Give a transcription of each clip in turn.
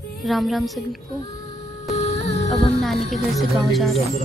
राम राम सभी को। अब हम नानी के घर से गाँव जा रहे हैं।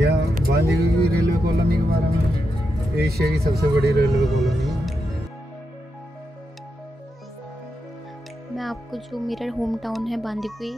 यह बांदी रेलवे कॉलोनी के बारे में। एशिया की सबसे बड़ी रेलवे कॉलोनी। मैं आपको जो मेरा होम टाउन है बांदीकुई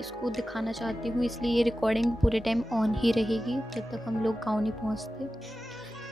इसको दिखाना चाहती हूँ, इसलिए ये रिकॉर्डिंग पूरे टाइम ऑन ही रहेगी, जब तक हम लोग गाँव नहीं पहुँचते।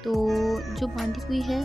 तो जो बांदीकुई है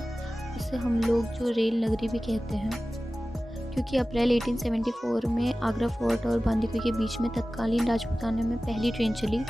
इसे हम लोग जो रेल नगरी भी कहते हैं, क्योंकि अप्रैल 1874 में आगरा फोर्ट और बांदीकुई के बीच में तत्कालीन राजपूताना में पहली ट्रेन चली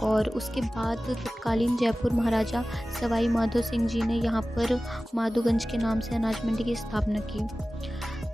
और उसके बाद तत्कालीन जयपुर महाराजा सवाई माधो सिंह जी ने यहाँ पर माधोगंज के नाम से अनाज मंडी की स्थापना की।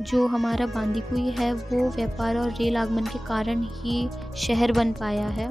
जो हमारा बांदीकुई है, वो व्यापार और रेल आगमन के कारण ही शहर बन पाया है।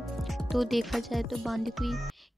तो देखा जाए तो बांदीकुई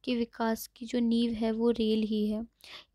के विकास की जो नींव है, वो रेल ही है।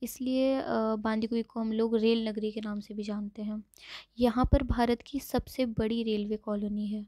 इसलिए बांदीकुई को हम लोग रेल नगरी के नाम से भी जानते हैं। यहाँ पर भारत की सबसे बड़ी रेलवे कॉलोनी है।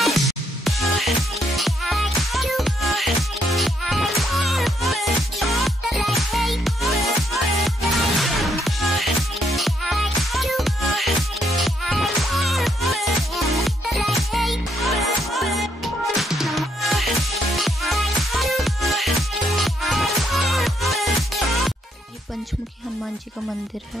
पंचमुखी हनुमान जी का मंदिर है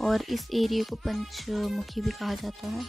और इस एरिया को पंचमुखी भी कहा जाता है।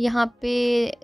यहाँ पे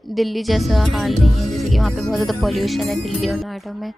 दिल्ली जैसा हाल नहीं है, जैसे कि वहाँ पे बहुत ज़्यादा पॉल्यूशन है दिल्ली और नोएडा में।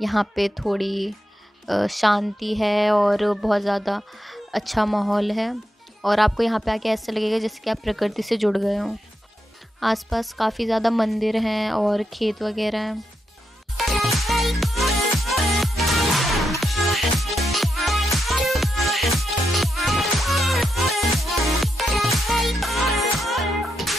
यहाँ पे थोड़ी शांति है और बहुत ज़्यादा अच्छा माहौल है। और आपको यहाँ पे आके ऐसा लगेगा जैसे कि आप प्रकृति से जुड़ गए हों। आसपास काफ़ी ज़्यादा मंदिर हैं और खेत वगैरह हैं।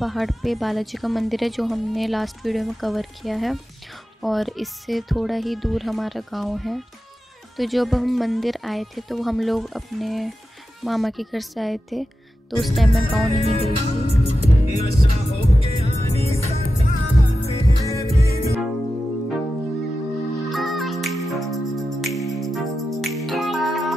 पहाड़ पे बालाजी का मंदिर है, जो हमने लास्ट वीडियो में कवर किया है। और इससे थोड़ा ही दूर हमारा गाँव है। तो जब हम मंदिर आए थे तो हम लोग अपने मामा के घर से आए थे। तो उस टाइम मैं गाँव नहीं गई थी।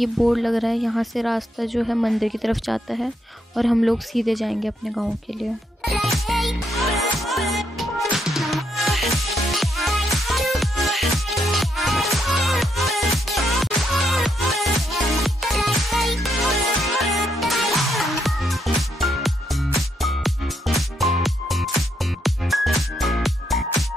ये बोर्ड लग रहा है। यहाँ से रास्ता जो है मंदिर की तरफ़ जाता है और हम लोग सीधे जाएँगे अपने गाँव के लिए।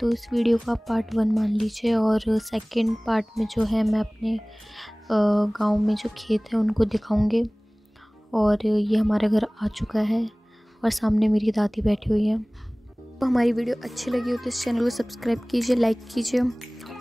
तो इस वीडियो का पार्ट वन मान लीजिए और सेकंड पार्ट में जो है मैं अपने गाँव में जो खेत है उनको दिखाऊँगी। और ये हमारे घर आ चुका है और सामने मेरी दादी बैठी हुई है। तो हमारी वीडियो अच्छी लगी हो तो इस चैनल को सब्सक्राइब कीजिए, लाइक कीजिए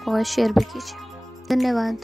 और शेयर भी कीजिए। धन्यवाद।